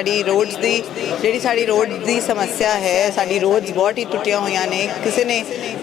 ਸਾਡੀ ਰੋਡਸ ਦੀ, ਜਿਹੜੀ ਸਾਡੀ ਰੋਡ ਦੀ ਸਮੱਸਿਆ ਹੈ, ਸਾਡੀ ਰੋਡਸ ਬਹੁਤ ਹੀ ਟੁੱਟੀਆਂ ਹੋਈਆਂ ਨੇ। ਕਿਸੇ ਨੇ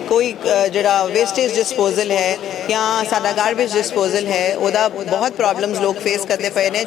ਕੋਈ ਜਿਹੜਾ ਵੇਸਟੇਜ ਡਿਸਪੋਜ਼ਲ ਹੈ ਜਾਂ ਸਾਡਾ ਗਾਰਬੇਜ ਡਿਸਪੋਜ਼ਲ ਹੈ, ਉਹਦਾ ਬਹੁਤ ਪ੍ਰੋਬਲਮਸ ਲੋਕ ਫੇਸ ਕਰਦੇ ਪਏ ਨੇ।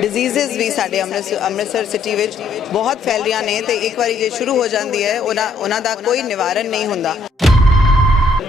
ਡਿਜ਼ੀਜ਼ਸ ਵੀ ਸਾਡੇ ਅੰਮ੍ਰਿਤਸਰ ਅੰਮ੍ਰਿਤਸਰ ਸਿਟੀ ਵਿੱਚ ਬਹੁਤ ਫੈਲ ਰਹੀਆਂ ਨੇ ਤੇ ਇੱਕ ਵਾਰੀ ਜੇ ਸ਼ੁਰੂ ਹੋ ਜਾਂਦੀ ਹੈ ਉਹਨਾਂ ਉਹਨਾਂ ਦਾ ਕੋਈ ਨਿਵਾਰਨ ਨਹੀਂ ਹੁੰਦਾ।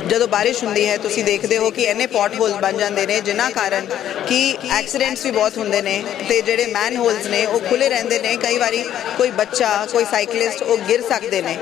ਜਦੋਂ ਬਾਰਿਸ਼ ਹੁੰਦੀ ਹੈ, ਤੁਸੀਂ ਦੇਖਦੇ ਹੋ ਕਿ ਇੰਨੇ ਪੌਟ ਹੋਲਸ ਬਣ ਜਾਂਦੇ ਨੇ, ਜਿਨ੍ਹਾਂ ਕਾਰਨ ਕਿ ਐਕਸੀਡੈਂਟਸ ਵੀ ਬਹੁਤ ਹੁੰਦੇ ਨੇ ਤੇ ਜਿਹੜੇ ਮੈਨ ਹੋਲਸ ਨੇ, ਉਹ ਖੁੱਲੇ ਰਹਿੰਦੇ ਨੇ। ਕਈ ਵਾਰੀ ਕੋਈ ਬੱਚਾ, ਕੋਈ ਸਾਈਕਲਿਸਟ ਉਹ ਗਿਰ ਸਕਦੇ ਨੇ।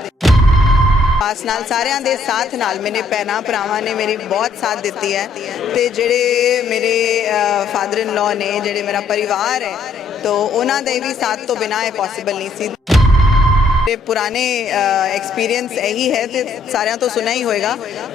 ਪਾਸ ਨਾਲ ਸਾਰਿਆਂ ਦੇ ਸਾਥ ਨਾਲ ਮੇਰੇ ਭੈਣਾਂ, ਭਰਾਵਾਂ ਨੇ ਮੇਰੀ ਬਹੁਤ ਸਾਥ ਦਿੱਤੀ ਹੈ ਤੇ ਜਿਹੜੇ ਮੇਰੇ ਫਾਦਰ ਇਨ ਲਾ ਨੇ, ਜਿਹੜੇ ਮੇਰਾ ਪਰਿਵਾਰ ਹੈ, ਤੋ ਉਹਨਾਂ ਦੇ ਵੀ ਸਾਥ ਤੋਂ ਬਿਨਾ ਇਹ ਪੋਸੀਬਲ ਨਹੀਂ ਸੀ। ਮੇਰੇ ਪੁਰਾਣੇ ਐਕਸਪੀਰੀਅੰਸ ਇਹੀ ਹੈ ਤੇ ਸਾਰਿਆਂ ਤੋਂ ਸੁਣਿਆ ਹੀ ਹੋਵੇਗਾ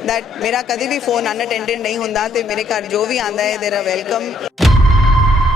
that ਮੇਰਾ ਕਦੇ ਵੀ ਫੋਨ ਅਨਅਟੈਂਡਡ ਨਹੀਂ ਹੁੰਦਾ ਤੇ ਮੇਰੇ ਘਰ ਜੋ ਵੀ ਆਂਦਾ ਹੈ ਦੇਰ ਵੈਲਕਮ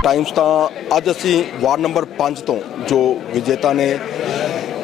ਟਾਈਮਸ ਤਾਂ ਅੱਜ ਅਸੀਂ ਵਾਰਡ ਨੰਬਰ 5 ਤੋਂ ਜੋ ਵਿਜੇਤਾ ਨੇ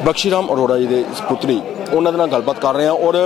ਬਖਸ਼ੀਰਾਮ ਅਰੋੜਾ ਜੀ ਦੇ ਸੁਪੁੱਤਰੀ ਉਹਨਾਂ ਦੇ ਨਾਲ ਗੱਲਬਾਤ ਕਰ ਰਹੇ ਹਾਂ ਔਰ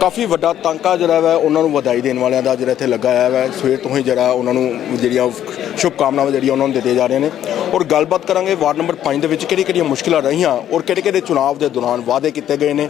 ਕਾਫੀ ਵੱਡਾ ਤਾਂਕਾ ਜਿਹੜਾ ਵਾ, ਉਹਨਾਂ ਨੂੰ ਵਧਾਈ ਦੇਣ ਵਾਲਿਆਂ ਦਾ ਜਿਹੜਾ ਇੱਥੇ ਲੱਗਾ ਹੋਇਆ ਵਾ। ਸਵੇਰ ਤੋਂ ਹੀ ਜਿਹੜਾ ਉਹਨਾਂ ਨੂੰ ਜਿਹੜੀਆਂ ਸ਼ੁਭ ਕਾਮਨਾਵਾਂ ਜਿਹੜੀਆਂ ਉਹਨਾਂ ਨੂੰ ਦਿੱਤੇ ਜਾ ਰਹੀਆਂ ਨੇ। ਔਰ ਗੱਲਬਾਤ ਕਰਾਂਗੇ ਵਾਰਡ ਨੰਬਰ 5 ਦੇ ਵਿੱਚ ਕਿਹੜੀ ਕਿਹੜੀਆਂ ਮੁਸ਼ਕਲਾਂ ਰਹੀਆਂ ਔਰ ਕਿਹੜੇ ਕਿਹੜੇ ਚੁਣਾਵ ਦੇ ਦੌਰਾਨ ਵਾਅਦੇ ਕੀਤੇ ਗਏ ਨੇ।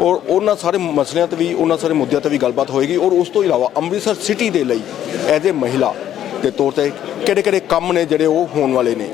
ਔਰ ਉਹਨਾਂ ਸਾਰੇ ਮਸਲਿਆਂ ਤੇ ਵੀ, ਉਹਨਾਂ ਸਾਰੇ ਮੁੱਦਿਆਂ ਤੇ ਵੀ ਗੱਲਬਾਤ ਹੋਏਗੀ। ਔਰ ਉਸ ਤੋਂ ਇਲਾਵਾ ਅੰਮ੍ਰਿਤਸਰ ਸਿਟੀ ਦੇ ਲਈ ਐਜ਼ ਏ ਮਹਿਲਾ ਦੇ ਤੌਰ ਤੇ ਕਿਹੜੇ ਕਿਹੜੇ ਕੰਮ ਨੇ ਜਿਹੜੇ ਉਹ ਹੋਣ ਵਾਲੇ ਨੇ?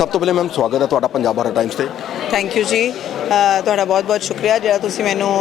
ਸਭ ਤੋਂ ਪਹਿਲੇ ਮੈਮ ਸਵਾਗਤ ਹੈ ਤੁਹਾਡਾ ਪੰਜਾਬ ਭਾਰਤ ਟਾਈਮਸ ਤੇ। Thank you ji. ਤੁਹਾਡਾ ਬਹੁਤ ਬਹੁਤ ਸ਼ੁਕਰੀਆ ਜਿਹੜਾ ਤੁਸੀਂ ਮੈਨੂੰ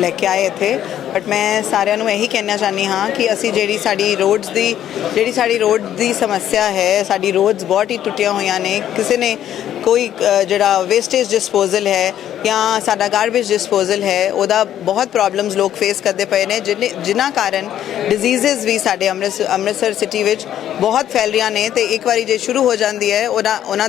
ਲੈ ਕੇ ਆਏ ਇੱਥੇ। ਬਟ ਮੈਂ ਸਾਰਿਆਂ ਨੂੰ ਇਹੀ ਕਹਿਣਾ ਚਾਹਨੀ ਹਾਂ ਕਿ ਅਸੀਂ ਜਿਹੜੀ ਸਾਡੀ ਰੋਡਸ ਦੀ, ਜਿਹੜੀ ਸਾਡੀ ਰੋਡ ਦੀ ਸਮੱਸਿਆ ਹੈ, ਸਾਡੀ ਰੋਡਸ ਬਹੁਤ ਹੀ ਟੁੱਟੀਆਂ ਹੋਈਆਂ ਨੇ। ਕਿਸੇ ਨੇ ਕੋਈ ਜਿਹੜਾ ਵੇਸਟੇਜ ਡਿਸਪੋਜ਼ਲ ਹੈ ਜਾਂ ਸਾਡਾ ਗਾਰਬੇਜ ਡਿਸਪੋਜ਼ਲ ਹੈ, ਉਹਦਾ ਬਹੁਤ ਪ੍ਰੋਬਲਮਸ ਲੋਕ ਫੇਸ ਕਰਦੇ ਪਏ ਨੇ ਜਿਹਨੇ ਜਿਨ੍ਹਾਂ ਕਾਰਨ ਡਿਜ਼ੀਜ਼ਸ ਵੀ ਸਾਡੇ ਅੰਮ੍ਰਿਤਸਰ ਅੰਮ੍ਰਿਤਸਰ ਸਿਟੀ ਵਿੱਚ ਬਹੁਤ ਫੈਲ ਰਹੀਆਂ ਨੇ ਤੇ ਇੱਕ ਵਾਰੀ ਜੇ ਸ਼ੁਰੂ ਹੋ ਜਾਂਦੀ ਹੈ ਉਹਨਾਂ ਉਹਨਾਂ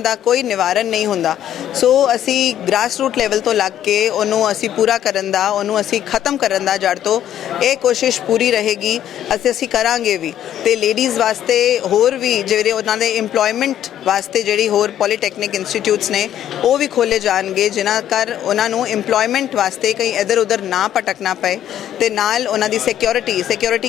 ਦਾ ਕੋਈ ਨਿਵਾਰਨ ਨਹੀਂ ਹੁੰਦਾ। ਸੋ ਅਸੀਂ ਗ੍ਰਾਸ ਰੂਟ ਲੈਵਲ ਤੋਂ ਲੱਗ ਕੇ ਉਹਨੂੰ ਅਸੀਂ ਪੂਰਾ ਕਰਨ ਦਾ, ਉਹਨੂੰ ਅਸੀਂ ਖਤਮ ਕਰਨ ਦਾ ਜੜ ਤੋਂ ਇਹ ਕੋਸ਼ਿਸ਼ ਪੂਰੀ ਰਹੇਗੀ ਅਸੀਂ ਅਸੀਂ ਕਰਾਂਗੇ ਵੀ। ਤੇ ਲੇਡੀਜ਼ ਵਾਸਤੇ ਹੋਰ ਵੀ ਜਿਹੜੇ ਉਹਨਾਂ ਦੇ EMPLOYMENT ਵਾਸਤੇ ਜਿਹੜੀ ਹੋਰ ਪੋਲੀਟੈਕਨਿਕ ਇੰਸਟੀਚਿਊਟਸ ਨੇ, ਉਹ ਵੀ ਖੋਲੇ ਜਾਣਗੇ, ਜਿਨ੍ਹਾਂ ਕਰ ਉਹਨਾਂ ਨੂੰ EMPLOYMENT ਵਾਸਤੇ ਕਈ ਇਧਰ ਉਧਰ ਨਾ ਭਟਕਣਾ ਪਏ ਤੇ ਨਾਲ ਉਹਨਾਂ ਦੀ ਸਿਕਿਉਰਿਟੀ ਸਿਕਿਉਰਿਟੀ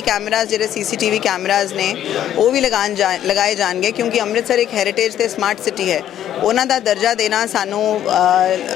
ਕੈਮਰਾਜ਼ ਜਿਹੜੇ ਸੀਸੀਟੀਵੀ ਕੈਮਰਾਜ਼ ਨੇ, ਉਹ ਵੀ ਲਗਾਉਣ ਜਾ- ਲਗਾਏ ਜਾਣਗੇ ਕਿਉਂਕਿ ਅੰਮ੍ਰਿਤਸਰ ਇੱਕ ਹੈਰੀਟੇਜ ਤੇ ਸਮਾਰਟ ਸਿਟੀ ਹੈ। ਉਹਨਾਂ ਦਾ ਦਰਜਾ ਦੇਣਾ ਸਾਨੂੰ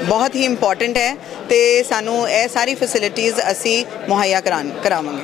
ਬਹੁਤ ਹੀ ਇੰਪੋਰਟੈਂਟ ਹੈ ਤੇ ਸਾਨੂੰ ਇਹ ਸਾਰੀ ਫੈਸਿਲਿਟੀਆਂ ਅਸੀਂ ਮੁਹੱਈਆ ਕਰਾਉਣ ਕਰਾਵਾਂਗੇ।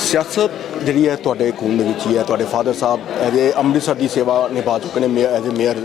ਸਿਆਸਤ ਜਿਹੜੀ ਹੈ ਤੁਹਾਡੇ ਖੂਨ ਦੇ ਵਿੱਚ ਹੀ ਹੈ, ਤੁਹਾਡੇ father Sahib as a Amritsar ਦੀ ਸੇਵਾ ਨਿਭਾ ਚੁੱਕੇ ਨੇ, ਮੇਅਰ ਐਜ਼ ਏ ਮੇਅਰ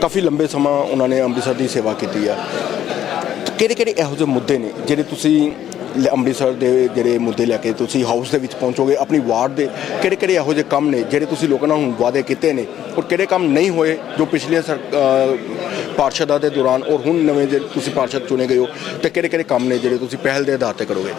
ਕਾਫੀ ਲੰਬੇ ਸਮਾਂ ਉਹਨਾਂ ਨੇ ਅੰਮ੍ਰਿਤਸਰ ਦੀ ਸੇਵਾ ਕੀਤੀ ਹੈ। ਕਿਹੜੇ ਕਿਹੜੇ ਇਹੋ ਜਿਹੇ ਮੁੱਦੇ ਨੇ ਜਿਹੜੇ ਤੁਸੀਂ ਲ- ਅੰਮ੍ਰਿਤਸਰ ਦੇ ਜਿਹੜੇ ਮੁੱਦੇ ਲੈ ਕੇ ਤੁਸੀਂ ਹਾਊਸ ਦੇ ਵਿੱਚ ਪਹੁੰਚੋਗੇ, ਆਪਣੀ ਵਾਰਡ ਦੇ ਕਿਹੜੇ ਕਿਹੜੇ ਇਹੋ ਜਿਹੇ ਕੰਮ ਨੇ ਜਿਹੜੇ ਤੁਸੀਂ ਲੋਕਾਂ ਨਾਲ ਹੁਣ ਵਾਅਦੇ ਕੀਤੇ ਨੇ ਔਰ ਕਿਹੜੇ ਕੰਮ ਨਹੀਂ ਹੋਏ ਜੋ ਪਿਛਲੇ ਸਰ ਪਾਰਸ਼ਦਾਂ ਦੇ ਦੌਰਾਨ ਔਰ ਹੁਣ ਨਵੇਂ ਜਿਹੜੇ ਤੁਸੀਂ ਪਾਰਸ਼ਦ ਚੁਣੇ ਗਏ ਹੋ ਤੇ ਕਿਹੜੇ ਕਿਹੜੇ ਕੰਮ ਨੇ ਜਿਹੜੇ ਤੁਸੀਂ ਪਹਿਲ ਦੇ ਆਧਾਰ ਤੇ ਕਰੋਗੇ?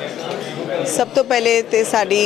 ਸਭ ਤੋਂ ਪਹਿਲੇ ਤੇ ਸਾਡੀ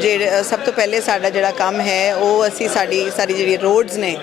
ਜਿਹੜੇ ਸਭ ਤੋਂ ਪਹਿਲੇ ਸਾਡਾ ਜਿਹੜਾ ਕੰਮ ਹੈ, ਉਹ ਅਸੀਂ ਸਾਡੀ ਸਾਡੀ ਜਿਹੜੀ ਰੋਡਸ ਨੇ,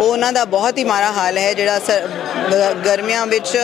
ਉਹ ਉਹਨਾਂ ਦਾ ਬਹੁਤ ਹੀ ਮਾੜਾ ਹਾਲ ਹੈ ਜਿਹੜਾ ਸ- ਗਰਮੀਆਂ ਵਿੱਚ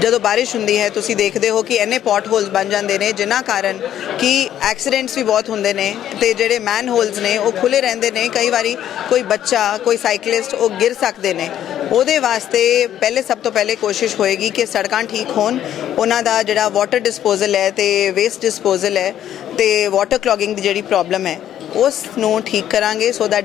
ਜਦੋਂ ਬਾਰਿਸ਼ ਹੁੰਦੀ ਹੈ, ਤੁਸੀਂ ਦੇਖਦੇ ਹੋ ਕਿ ਇੰਨੇ ਪੌਟ ਹੋਲਸ ਬਣ ਜਾਂਦੇ ਨੇ, ਜਿਨ੍ਹਾਂ ਕਾਰਨ ਕਿ ਐਕਸੀਡੈਂਟਸ ਵੀ ਬਹੁਤ ਹੁੰਦੇ ਨੇ ਤੇ ਜਿਹੜੇ ਮੈਨ ਹੋਲਸ ਨੇ, ਉਹ ਖੁੱਲੇ ਰਹਿੰਦੇ ਨੇ। ਕਈ ਵਾਰੀ ਕੋਈ ਬੱਚਾ, ਕੋਈ ਸਾਈਕਲਿਸਟ ਉਹ ਗਿਰ ਸਕਦੇ ਨੇ। ਉਹਦੇ ਵਾਸਤੇ ਪਹਿਲੇ ਸਭ ਤੋਂ ਪਹਿਲੇ ਕੋਸ਼ਿਸ਼ ਹੋਏਗੀ ਕਿ ਸੜਕਾਂ ਠੀਕ ਹੋਣ। ਉਹਨਾਂ ਦਾ ਜਿਹੜਾ ਵਾਟਰ ਡਿਸਪੋਜ਼ਲ ਹੈ ਤੇ ਵੇਸਟ ਡਿਸਪੋਜ਼ਲ ਹੈ ਤੇ ਵਾਟਰ ਕਲੌਗਿੰਗ ਦੀ ਜਿਹੜੀ ਪ੍ਰੋਬਲਮ ਹੈ ਉਸ ਨੂੰ ਠੀਕ ਕਰਾਂਗੇ ਸੋ ਦੈਟ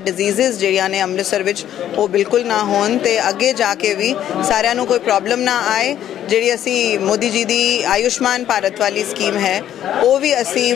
ਡਿਜ਼ੀਜ਼ਸ ਜਿਹੜੀਆਂ ਨੇ ਅੰਮ੍ਰਿਤਸਰ ਵਿੱਚ ਉਹ ਬਿਲਕੁਲ ਨਾ ਹੋਣ ਤੇ ਅੱਗੇ ਜਾ ਕੇ ਵੀ ਸਾਰਿਆਂ ਨੂੰ ਕੋਈ ਪ੍ਰੋਬਲਮ ਨਾ ਆਏ। ਜਿਹੜੀ ਅਸੀਂ ਮੋਦੀ ਜੀ ਦੀ ਆਯੁਸ਼ਮਾਨ ਭਾਰਤ ਵਾਲੀ ਸਕੀਮ ਹੈ ਉਹ ਵੀ ਅਸੀਂ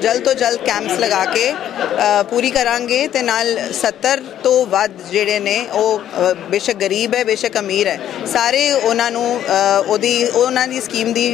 ਜਲਦ ਤੋਂ ਜਲਦ ਕੈਂਪਸ ਲਗਾ ਕੇ ਪੂਰੀ ਕਰਾਂਗੇ ਤੇ ਨਾਲ 70 ਤੋਂ ਵੱਧ ਜਿਹੜੇ ਨੇ ਉਹ ਬੇਸ਼ੱਕ ਗਰੀਬ ਹੈ ਬੇਸ਼ੱਕ ਅਮੀਰ ਹੈ ਸਾਰੇ ਉਹਨਾਂ ਨੂੰ ਅ, ਉਹਦੀ ਉਹਨਾਂ ਦੀ ਸਕੀਮ ਦੀ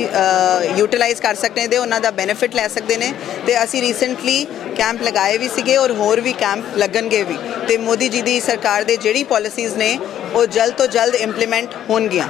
ਯੂਟਿਲਾਈਜ਼ ਕਰ ਸਕਦੇ ਨੇ ਤੇ ਉਹਨਾਂ ਦਾ ਬੈਨੀਫਿਟ ਲੈ ਸਕਦੇ ਨੇ ਤੇ ਅਸੀਂ ਰੀਸੈਂਟਲੀ ਕੈਂਪ ਲਗਾਏ ਵੀ ਸੀਗੇ ਔਰ ਹੋਰ ਵੀ ਕੈਂਪ ਲੱਗਣਗੇ ਵੀ ਤੇ ਮੋਦੀ ਜੀ ਦੀ ਸਰਕਾਰ ਦੇ ਜਿਹੜੀ ਪਾਲਿਸੀਜ਼ ਨੇ ਉਹ ਜਲਦ ਤੋਂ ਜਲਦ ਇੰਪਲੀਮੈਂਟ ਹੋਣਗੀਆਂ।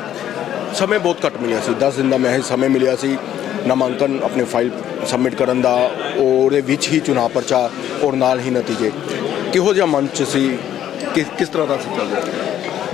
ਸਮੇਂ ਬਹੁਤ ਘੱਟ ਮਿਲਿਆ ਸੀ। 10 ਦਿਨ ਦਾ ਮੈਂ ਸਮੇਂ ਮਿਲਿਆ ਸੀ। ਨਾਮਾਂਕਨ ਆਪਣੇ ਫਾਈਲ ਸਬਮਿਟ ਕਰਨ ਦਾ, ਉਹਦੇ ਵਿੱਚ ਹੀ ਚੁਣਾਵ ਪਰਚਾ ਔਰ ਨਾਲ ਹੀ ਨਤੀਜੇ। ਕਿਹੋ ਜਿਹਾ ਮਨ ਚ ਸੀ? ਕਿਸ ਕਿਸ ਤਰ੍ਹਾਂ ਦਾ ਸੀ ਚੱਲ ਰਿਹਾ?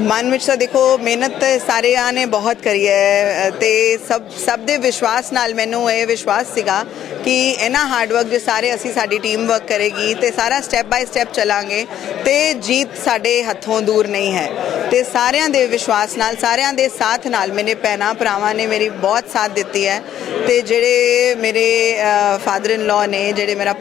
ਮਨ ਵਿੱਚ ਤਾਂ ਦੇਖੋ, ਮਿਹਨਤ ਤਾਂ ਸਾਰਿਆਂ ਨੇ ਬਹੁਤ ਕਰੀ ਹੈ ਤੇ ਸਭ ਸਭ ਦੇ ਵਿਸ਼ਵਾਸ ਨਾਲ ਮੈਨੂੰ ਇਹ ਵਿਸ਼ਵਾਸ ਸੀਗਾ ਕਿ ਇਹਨਾਂ ਹਾਰਡ ਵਰਕ ਜੇ ਸਾਰੇ ਅਸੀਂ, ਸਾਡੀ ਟੀਮ ਵਰਕ ਕਰੇਗੀ ਤੇ ਸਾਰਾ ਸਟੈਪ ਬਾਈ ਸਟੈਪ ਚਲਾਂਗੇ ਤੇ ਜੀਤ ਸਾਡੇ ਹੱਥੋਂ ਦੂਰ ਨਹੀਂ ਹੈ। ਤੇ ਸਾਰਿਆਂ ਦੇ ਵਿਸ਼ਵਾਸ ਨਾਲ, ਸਾਰਿਆਂ ਦੇ ਸਾਥ ਨਾਲ ਮੇਰੇ ਭੈਣਾਂ, ਭਰਾਵਾਂ ਨੇ ਮੇਰੀ ਬਹੁਤ ਸਾਥ ਦਿੱਤੀ ਹੈ। ਤੇ ਜਿਹੜੇ ਮੇਰੇ ਫਾਦਰ ਇਨ ਲਾ ਨੇ, ਜਿਹੜੇ ਮੇਰਾ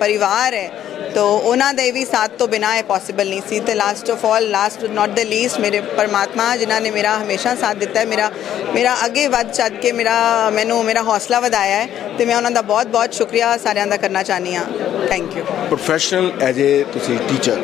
ਪਰਿਵਾਰ ਹੈ, ਤੋ ਉਹਨਾਂ ਦੇ ਵੀ ਸਾਥ ਤੋਂ ਬਿਨਾ ਇਹ ਪੋਸੀਬਲ ਨਹੀਂ ਸੀ। ਤੇ last of all last not the least ਮੇਰੇ ਪਰਮਾਤਮਾ ਜਿਨ੍ਹਾਂ ਨੇ ਮੇਰਾ ਹਮੇਸ਼ਾ ਸਾਥ ਦਿੱਤਾ ਹੈ, ਮੇਰਾ ਮੇਰਾ ਅੱਗੇ ਵੱਧ ਚੱਲ ਕੇ ਮੇਰਾ, ਮੈਨੂੰ ਮੇਰਾ ਹੌਸਲਾ ਵਧਾਇਆ ਹੈ, ਤੇ ਮੈਂ ਉਹਨਾਂ ਦਾ ਬਹੁਤ ਬਹੁਤ ਸ਼ੁਕਰੀਆ ਸਾਰਿਆਂ ਦਾ ਕਰਨਾ ਚਾਹਨੀ ਹਾਂ। Thank you professional as a ਤੁਸੀਂ ਟੀਚਰ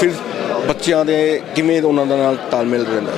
ਫਿਰ ਬੱਚਿਆਂ ਦੇ ਕਿਵੇਂ ਉਹਨਾਂ ਦੇ ਨਾਲ ਤਾਲਮੇਲ ਰਹਿੰਦਾ?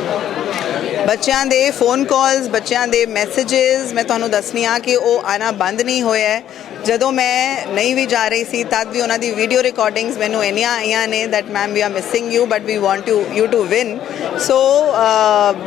ਬੱਚਿਆਂ ਦੇ ਫੋਨ ਕਾਲਸ ਬੱਚਿਆਂ ਦੇ ਮੈਸੇजेस ਮੈਂ ਤੁਹਾਨੂੰ ਦੱਸਣੀ ਆ ਕਿ ਉਹ ਆਣਾ ਬੰਦ ਨਹੀਂ ਹੋਇਆ ਜਦੋਂ ਮੈਂ ਨਹੀਂ ਵੀ ਜਾ ਰਹੀ ਸੀ, ਤਦ ਵੀ ਉਹਨਾਂ ਦੀ ਵੀਡੀਓ ਰਿਕਾਰਡਿੰਗਸ ਮੈਨੂੰ ਇੰਨੀਆਂ ਆਈਆਂ ਨੇ that ma'am we are missing you but we want to you to win so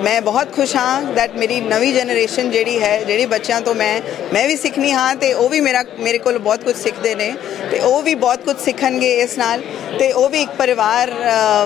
ਮੈਂ ਬਹੁਤ ਖੁਸ਼ ਹਾਂ ਦੈਟ ਮੇਰੀ ਨਵੀਂ ਜਨਰੇਸ਼ਨ ਜਿਹੜੀ ਹੈ, ਜਿਹੜੀ ਬੱਚਿਆਂ ਤੋਂ ਮੈਂ ਮੈਂ ਵੀ ਸਿੱਖਣੀ ਹਾਂ ਤੇ ਉਹ ਵੀ ਮੇਰਾ, ਮੇਰੇ ਕੋਲ ਬਹੁਤ ਕੁਝ ਸਿੱਖਦੇ ਨੇ ਤੇ ਉਹ ਵੀ ਬਹੁਤ ਕੁਝ ਸਿੱਖਣਗੇ ਇਸ ਨਾਲ ਤੇ ਉਹ ਵੀ ਇੱਕ ਪਰਿਵਾਰ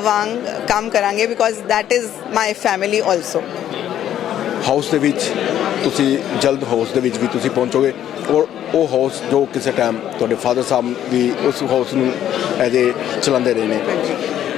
ਵਾਂਗ ਕੰਮ ਕਰਾਂਗੇ because that is my family also house ਦੇ ਵਿੱਚ ਤੁਸੀਂ ਜਲਦ ਹਾਊਸ ਦੇ ਵਿੱਚ ਵੀ ਤੁਸੀਂ ਪਹੁੰਚੋਗੇ ਔਰ ਉਹ ਹਾਊਸ ਜੋ ਕਿਸੇ ਟਾਈਮ ਤੁਹਾਡੇ ਫਾਦਰ ਸਾਹਿਬ ਵੀ ਉਸ ਹਾਊਸ ਨੂੰ ਐਜ਼ ਏ ਚਲਾਉਂਦੇ ਰਹੇ ਨੇ।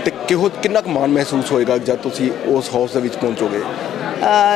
ਤੇ ਕਿਹੋ ਕਿੰਨਾ ਕੁ ਮਾਣ ਮਹਿਸੂਸ ਹੋਏਗਾ ਜਦ ਤੁਸੀਂ ਉਸ ਹਾਊਸ ਦੇ ਵਿੱਚ ਪਹੁੰਚੋਗੇ?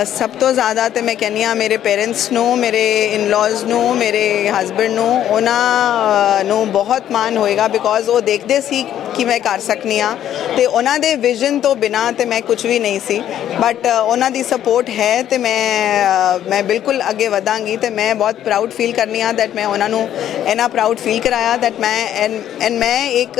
ਸਭ ਤੋਂ ਜ਼ਿਆਦਾ ਤੇ ਮੈਂ ਕਹਿੰਦੀ ਹਾਂ ਮੇਰੇ ਪੇਰੈਂਟਸ ਨੂੰ, ਮੇਰੇ ਇਨ-ਲॉज ਨੂੰ, ਮੇਰੇ ਹਸਬੰਡ ਨੂੰ, ਉਹਨਾਂ ਨੂੰ ਬਹੁਤ ਮਾਣ ਹੋਏਗਾ ਬਿਕੋਜ਼ ਉਹ ਦੇਖਦੇ ਸੀ ਕਿ ਮੈਂ ਕਰ ਸਕਨੀ ਆ ਤੇ ਉਹਨਾਂ ਦੇ ਵਿਜ਼ਨ ਤੋਂ ਬਿਨਾ ਤੇ ਮੈਂ ਕੁਝ ਵੀ ਨਹੀਂ ਸੀ। ਬਟ ਉਹਨਾਂ ਦੀ ਸਪੋਰਟ ਹੈ ਤੇ ਮੈਂ ਮੈਂ ਬਿਲਕੁਲ ਅੱਗੇ ਵਧਾਂਗੀ ਤੇ ਮੈਂ ਬਹੁਤ ਪ੍ਰਾਊਡ ਫੀਲ ਕਰਨੀ ਆ ਦੈਟ ਮੈਂ ਉਹਨਾਂ ਨੂੰ ਇਹਨਾਂ ਪ੍ਰਾਊਡ ਫੀਲ ਕਰਾਇਆ ਦੈਟ ਮੈਂ ਐਂਡ ਮੈਂ ਇੱਕ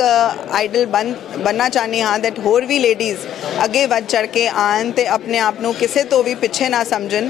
ਆਈਡਲ ਬਣ, ਬਣਨਾ ਚਾਹਨੀ ਹਾਂ ਦੈਟ ਹੋਰ ਵੀ ਲੇਡੀਜ਼ ਅੱਗੇ ਵੱਧ ਚੜ ਕੇ ਆਣ ਤੇ ਆਪਣੇ ਆਪ ਨੂੰ ਕਿਸੇ ਤੋਂ ਵੀ ਪਿੱਛੇ ਨਾ ਸਮਝਣ।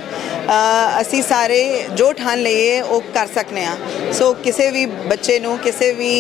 ਅਸੀਂ ਸਾਰੇ ਜੋ ਠਾਣ ਲਈਏ, ਉਹ ਕਰ ਸਕਨੇ ਆ। ਸੋ ਕਿਸੇ ਵੀ ਬੱਚੇ ਨੂੰ, ਕਿਸੇ ਵੀ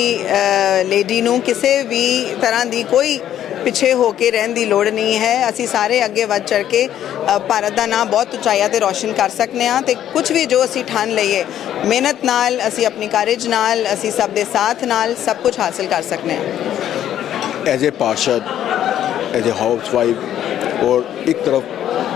ਲੇਡੀ ਨੂੰ, ਕਿਸੇ ਵੀ ਤਰ੍ਹਾਂ ਦੀ ਕੋਈ ਪਿੱਛੇ ਹੋ ਕੇ ਰਹਿਣ ਦੀ ਲੋੜ ਨਹੀਂ ਹੈ। ਅਸੀਂ ਸਾਰੇ ਅੱਗੇ ਵੱਧ ਚੜ ਕੇ ਭਾਰਤ ਦਾ ਨਾਮ ਬਹੁਤ ਉਚਾਈਆਂ ਤੇ ਰੋਸ਼ਨ ਕਰ ਸਕਨੇ ਆ ਤੇ ਕੁਝ ਵੀ ਜੋ ਅਸੀਂ ਠਾਣ ਲਈਏ, ਮਿਹਨਤ ਨਾਲ, ਅਸੀਂ ਆਪਣੀ ਕਾਰਜ ਨਾਲ, ਅਸੀਂ ਸਭ ਦੇ ਸਾਥ ਨਾਲ ਸਭ ਕੁਝ ਹਾਸਲ ਕਰ ਸਕਨੇ ਆ। ਐਜ਼ ਏ ਪਾਰਸ਼ਦ ਐਜ਼ ਏ ਹਾਊਸ ਵਾਈਫ ਔਰ ਇੱਕ ਤਰਫ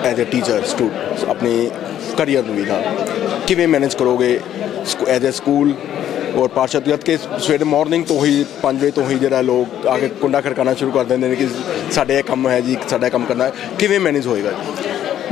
ਐਜ਼ ਏ ਟੀਚਰ ਸਟੂਡੈਂਟ ਆਪਣੇ ਕਰੀਅਰ ਨੂੰ ਵੀ ਨਾਲ ਕਿਵੇਂ ਮੈਨੇਜ ਕਰੋਗੇ ਐਜ਼ ਏ ਸਕੂਲ ਔਰ ਪਾਰਸ਼ਦ ਜਦ ਸਵੇਰੇ ਮਾਰਨਿੰਗ ਤੋਂ ਹੀ 5 ਵਜੇ ਤੋਂ ਹੀ ਜਿਹੜਾ ਲੋਕ ਆ ਕੇ ਕੁੰਡਾ ਖੜਕਾਉਣਾ ਸ਼ੁਰੂ ਕਰ ਦਿੰਦੇ ਨੇ ਕਿ ਸਾਡੇ ਇਹ ਕੰਮ ਹੈ ਜੀ ਸਾਡਾ ਇਹ ਕੰਮ ਕਰਨਾ ਕਿਵੇਂ ਮੈਨੇਜ ਹੋਏਗਾ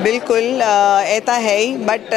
ਬਿਲਕੁਲ ਇਹ ਤਾਂ ਹੈ ਹੀ ਬਟ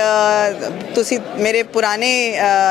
ਤੁਸੀਂ ਮੇਰੇ ਪੁਰਾਣੇ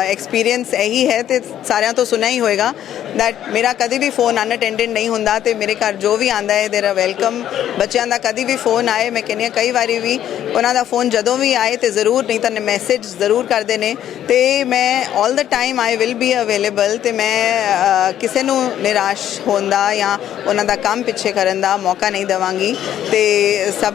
ਐਕਸਪੀਰੀਅੰਸ ਇਹੀ ਹੈ ਤੇ ਸਾਰਿਆਂ ਤੋਂ ਸੁਣਿਆ ਹੀ ਹੋਏਗਾ ਦੈਟ ਮੇਰਾ ਕਦੀ ਵੀ ਫੋਨ ਅਨਅਟੈਂਡਡ ਨਹੀਂ ਹੁੰਦਾ ਤੇ ਮੇਰੇ ਘਰ ਜੋ ਵੀ ਆਂਦਾ ਹੈ ਦੇਰ ਵੈਲਕਮ ਬੱਚਿਆਂ ਦਾ ਕਦੀ ਵੀ ਫੋਨ ਆਏ, ਮੈਂ ਕਹਿੰਦੀ ਹਾਂ ਕਈ ਵਾਰੀ ਵੀ ਉਹਨਾਂ ਦਾ ਫੋਨ ਜਦੋਂ ਵੀ ਆਏ ਤੇ ਜ਼ਰੂਰ, ਨਹੀਂ ਤਾਂ ਮੈਸੇਜ ਜ਼ਰੂਰ ਕਰਦੇ ਨੇ ਤੇ ਮੈਂ 올 ਦਾ time I will be available ਤੇ ਮੈਂ ਕਿਸੇ ਨੂੰ ਨਿਰਾਸ਼ ਹੋਣ ਦਾ ਜਾਂ ਉਹਨਾਂ ਦਾ ਕੰਮ ਪਿੱਛੇ ਕਰਨ ਦਾ ਮੌਕਾ ਨਹੀਂ ਦੇਵਾਂਗੀ ਤੇ ਸਭ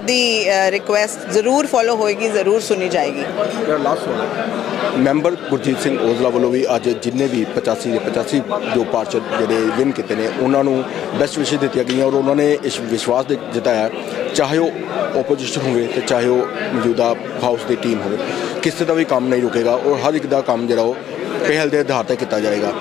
ਦੀ ਰਿਕੁਐਸਟ ਜ਼ਰੂਰ ਫੋਲੋ ਹੋਏਗੀ, ਜ਼ਰੂਰ ਸੁਣੀ ਜਾਏਗੀ। ਮੇਰਾ ਲਾਸਟ ਸਵਾਲ ਮੈਂਬਰ ਗੁਰਜੀਤ ਸਿੰਘ ਔਜਲਾ ਵੱਲੋਂ ਵੀ ਅੱਜ ਜਿੰਨੇ ਵੀ 85 ਦੇ 85 ਜੋ ਪਾਰਸ਼ਦ ਜਿਹੜੇ ਵਿਨ ਕੀਤੇ ਨੇ, ਉਹਨਾਂ ਨੂੰ ਬੈਸਟ ਵਿਸ਼ੇ ਦਿੱਤੀਆਂ ਗਈਆਂ ਔਰ ਉਹਨਾਂ ਨੇ ਇਸ ਵਿਸ਼ਵਾਸ ਜਤਾਇਆ, ਚਾਹੇ ਉਹ ਆਪੋਜੀਸ਼ਨ ਹੋਵੇ ਤੇ ਚਾਹੇ ਉਹ ਮੌਜੂਦਾ ਹਾਊਸ ਦੀ ਟੀਮ ਹੋਵੇ, ਕਿਸੇ ਦਾ ਵੀ ਕੰਮ ਨਹੀਂ ਰੁਕੇਗਾ ਔਰ ਹਰ ਇੱਕ ਦਾ ਕੰਮ ਜਿਹੜਾ ਉਹ ਪਹਿਲ ਦੇ ਆਧਾਰ ਤੇ ਕੀਤਾ ਜਾਏਗਾ।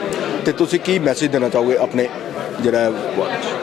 ਤੇ ਤੁਸੀਂ ਕੀ ਮੈਸੇਜ ਦੇਣਾ ਚਾਹੋਗੇ ਆਪਣੇ ਜਿਹੜਾ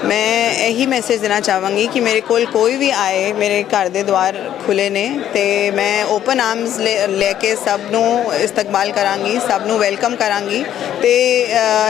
ਮੈਂ ਇਹੀ ਮੈਸੇਜ ਦੇਣਾ ਚਾਹਾਂਗੀ ਕਿ ਮੇਰੇ ਕੋਲ ਕੋਈ ਵੀ ਆਏ, ਮੇਰੇ ਘਰ ਦੇ ਦੁਆਰ ਖੁੱਲੇ ਨੇ ਤੇ ਮੈਂ ਓਪਨ ਆਰਮਸ ਲੈ ਕੇ ਸਭ ਨੂੰ ਇਸਤਕਬਾਲ ਕਰਾਂਗੀ, ਸਭ ਨੂੰ ਵੈਲਕਮ ਕਰਾਂਗੀ ਤੇ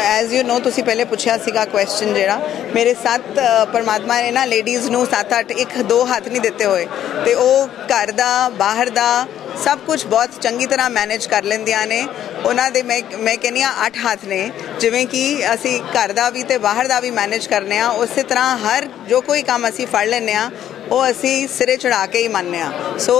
ਐਜ਼ ਯੂ ਨੋ ਤੁਸੀਂ ਪਹਿਲੇ ਪੁੱਛਿਆ ਸੀਗਾ ਕੁਐਸਚਨ ਜਿਹੜਾ, ਮੇਰੇ ਸੱਤ ਪਰਮਾਤਮਾ ਨੇ ਨਾ ਲੇਡੀਜ਼ ਨੂੰ ਸੱਤ, ਅੱਠ, ਇੱਕ, ਦੋ ਹੱਥ ਨਹੀਂ ਦਿੱਤੇ ਹੋਏ ਤੇ ਉਹ ਘਰ ਦਾ, ਬਾਹਰ ਦਾ ਸਭ ਕੁਝ ਬਹੁਤ ਚੰਗੀ ਤਰ੍ਹਾਂ ਮੈਨੇਜ ਕਰ ਲੈਂਦੀਆਂ ਨੇ। ਉਹਨਾਂ ਦੇ ਮੈਂ ਮੈਂ ਕਹਿੰਦੀ ਹਾਂ ਅੱਠ ਹੱਥ ਨੇ। ਜਿਵੇਂ ਕਿ ਅਸੀਂ ਘਰ ਦਾ ਵੀ ਤੇ ਬਾਹਰ ਦਾ ਵੀ ਮੈਨੇਜ ਕਰਨੇ ਆ ਉਸੇ ਤਰ੍ਹਾਂ ਹਰ ਜੋ ਕੋਈ ਕੰਮ ਅਸੀਂ ਫੜ ਲੈਂਦੇ ਆ ਉਹ ਅਸੀਂ ਸਿਰੇ ਚੜਾ ਕੇ ਹੀ ਮੰਨਦੇ ਆ। ਸੋ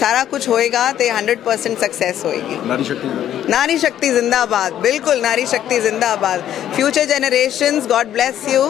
ਸਾਰਾ ਕੁਝ ਹੋਏਗਾ ਤੇ 100% ਸਕਸੈਸ ਹੋਏਗੀ। ਨਾਰੀ ਸ਼ਕਤੀ ਨਾਰੀ ਸ਼ਕਤੀ ਜ਼ਿੰਦਾਬਾਦ ਬਿਲਕੁਲ ਨਾਰੀ ਸ਼ਕਤੀ ਜ਼ਿੰਦਾਬਾਦ। Future generations God bless you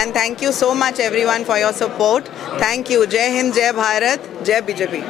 and thank you so much everyone for your support thank you. ਜੈ ਹਿੰਦ ਜੈ ਭਾਰਤ ਜੈ ਬੀਜੇਪੀ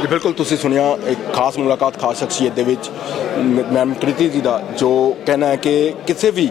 ਜੀ, ਬਿਲਕੁਲ ਤੁਸੀਂ ਸੁਣਿਆ, ਇੱਕ ਖਾਸ ਮੁਲਾਕਾਤ ਖਾਸ ਸ਼ਖਸੀਅਤ ਦੇ ਵਿੱਚ ਮ- ਮੈਮ ਕ੍ਰਿਤੀ ਜੀ ਦਾ, ਜੋ ਕਹਿਣਾ ਹੈ ਕਿ ਕਿਸੇ ਵੀ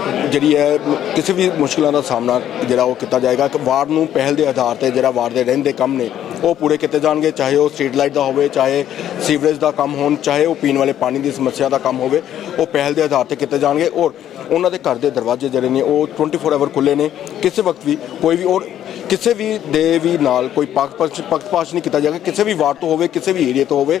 ਜਿਹੜੀ ਹੈ, ਕਿਸੇ ਵੀ ਮੁਸ਼ਕਲਾਂ ਦਾ ਸਾਹਮਣਾ ਜਿਹੜਾ ਉਹ ਕੀਤਾ ਜਾਏਗਾ ਕਿ ਵਾਰਡ ਨੂੰ ਪਹਿਲ ਦੇ ਆਧਾਰ ਤੇ ਜਿਹੜਾ ਵਾਰਡ ਦੇ ਰਹਿੰਦੇ ਕੰਮ ਨੇ ਉਹ ਪੂਰੇ ਕੀਤੇ ਜਾਣਗੇ, ਚਾਹੇ ਉਹ ਸਟਰੀਟ ਲਾਈਟ ਦਾ ਹੋਵੇ, ਚਾਹੇ ਸੀਵਰੇਜ ਦਾ ਕੰਮ ਹੋਣ, ਚਾਹੇ ਉਹ ਪੀਣ ਵਾਲੇ ਪਾਣੀ ਦੀ ਸਮੱਸਿਆ ਦਾ ਕੰਮ ਹੋਵੇ, ਉਹ ਪਹਿਲ ਦੇ ਆਧਾਰ ਤੇ ਕੀਤੇ ਜਾਣਗੇ ਔਰ ਉਹਨਾਂ ਦੇ ਘਰ ਦੇ ਦਰਵਾਜ਼ੇ ਜਿਹੜੇ ਨੇ, ਉਹ 24 ਆਵਰ ਖੁੱਲੇ ਨੇ। ਕਿਸੇ ਵਕਤ ਵੀ ਕੋਈ ਵੀ ਔਰ ਕਿਸੇ ਵੀ ਦੇ ਵੀ ਨਾਲ ਕੋਈ ਪੱਖ ਪੱਖਪਾਤ ਨਹੀਂ ਕੀਤਾ ਜਾਏਗਾ। ਕਿਸੇ ਵੀ ਵਾਰਡ ਤੋਂ ਹੋਵੇ, ਕਿਸੇ ਵੀ ਏਰੀਆ ਤੋਂ ਹੋਵੇ,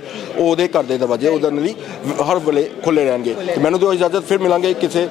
ਉਹਦੇ ਘਰ ਦੇ ਦਰਵਾਜ਼ੇ ਉਹਦੇ ਲਈ ਹਰ ਵੇਲੇ ਖੁੱਲੇ ਰਹਿਣਗੇ। ਮੈਨੂੰ ਦਿਓ ਇਜਾਜ਼ਤ, ਫਿਰ ਮਿਲਾਂਗੇ ਕਿਸੇ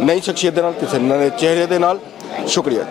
ਨਈ ਸ਼ਖਸੀਅਤ ਦੇ ਨਾਲ, ਕਿਸੇ ਨਵੇਂ ਚਿਹਰੇ ਦੇ ਨਾਲ। ਸ਼ੁਕਰੀਆ।